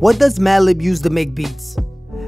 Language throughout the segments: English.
What does Madlib use to make beats?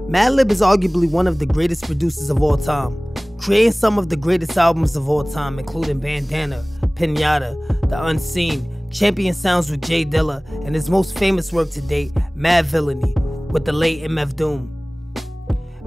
Madlib is arguably one of the greatest producers of all time, creating some of the greatest albums of all time, including Bandana, Pinata, The Unseen, Champion Sounds with J Dilla, and his most famous work to date, Madvillainy, with the late MF Doom.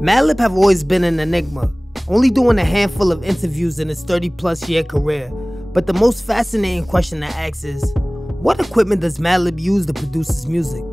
Madlib have always been an enigma, only doing a handful of interviews in his 30 plus year career, but the most fascinating question to ask is, what equipment does Madlib use to produce his music?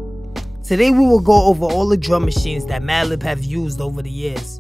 Today we will go over all the drum machines that Madlib have used over the years.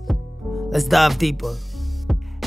Let's dive deeper.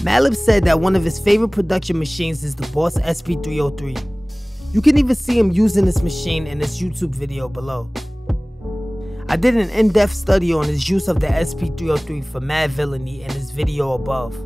Madlib said that one of his favorite production machines is the Boss SP303. You can even see him using this machine in his YouTube video below. I did an in-depth study on his use of the SP303 for Madvillainy in his video above.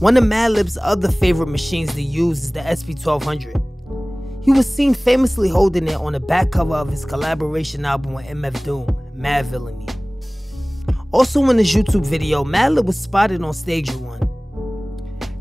One of Madlib's other favorite machines to use is the SP1200. He was seen famously holding it on the back cover of his collaboration album with MF Doom, Madvillainy. Also in his YouTube video, Madlib was spotted on stage with one.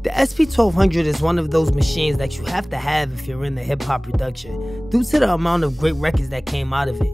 The SP1200 is one of those machines that you have to have if you're in the hip hop production, due to the amount of great records that came out of it.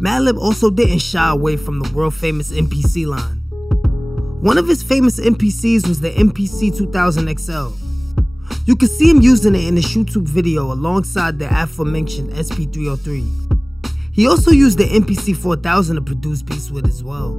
Madlib also didn't shy away from the world famous MPC line. One of his famous MPCs was the MPC 2000 XL. You can see him using it in his YouTube video alongside the aforementioned SP303. He also used the MPC 4000 to produce beats with as well.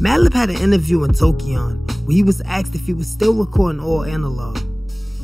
Madlib had an interview in Tokion where he was asked if he was still recording all analog.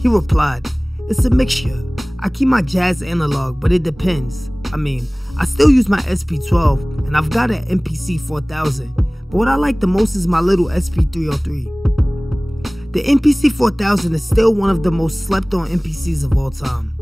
He replied, It's a mixture. I keep my jazz analog, but it depends. I mean, I still use my SP12 and I've got an MPC 4000, but what I like the most is my little SP303. The MPC 4000 is still one of the most slept on MPCs of all time.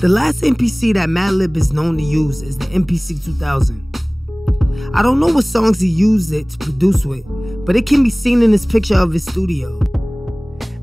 The last MPC that Madlib is known to use is the MPC 2000. I don't know what songs he used it to produce with, but it can be seen in this picture of his studio.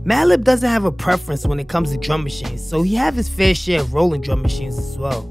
Madlib doesn't have a preference when it comes to drum machines, so he have his fair share of Roland drum machines as well.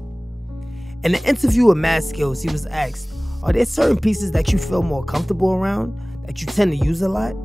In an interview with Mad Skills, he was asked, are there certain pieces that you feel more comfortable around, that you tend to use a lot?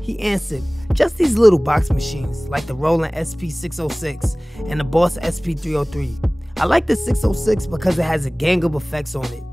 He answered, just these little box machines, like the Roland SP606 and the Boss SP303. I like the 606 because it has a gang of effects on it.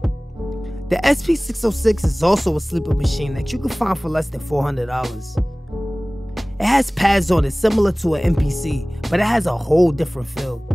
The SP606 is also a sleeper machine that you can find for less than $400. It has pads on it similar to an MPC, but it has a whole different feel.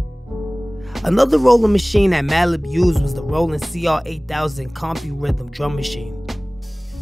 Another Roland machine that Madlib used was the Roland CR8000 Compu Rhythm drum machine.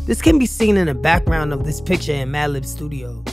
This can be seen in the background of this picture in Madlib's studio.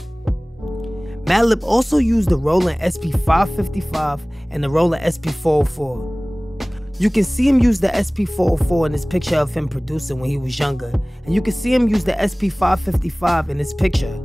Madlib also used the Roland SP555 and the Roland SP404. You can see him use the SP404 in this picture of him producing when he was younger, and you can see him use the SP555 in this picture.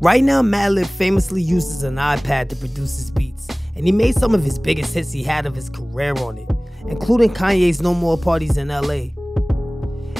Right now, Madlib famously uses an iPad to produce his beats, and he made some of his biggest hits he had of his career on it, including Kanye's No More Parties in LA.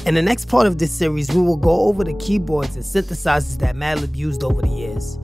In the next part of this series, we will go over the keyboards and synthesizers that Madlib used over the years.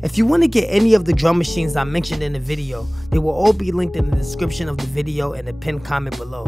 If you want to get any of the drum machines I mentioned in the video, they will all be linked in the description of the video and the pinned comment below.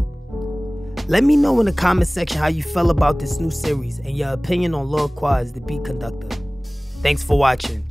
Let me know in the comment section how you felt about this new series and your opinion on Lord Quas, the Beat Konducta. Thanks for watching.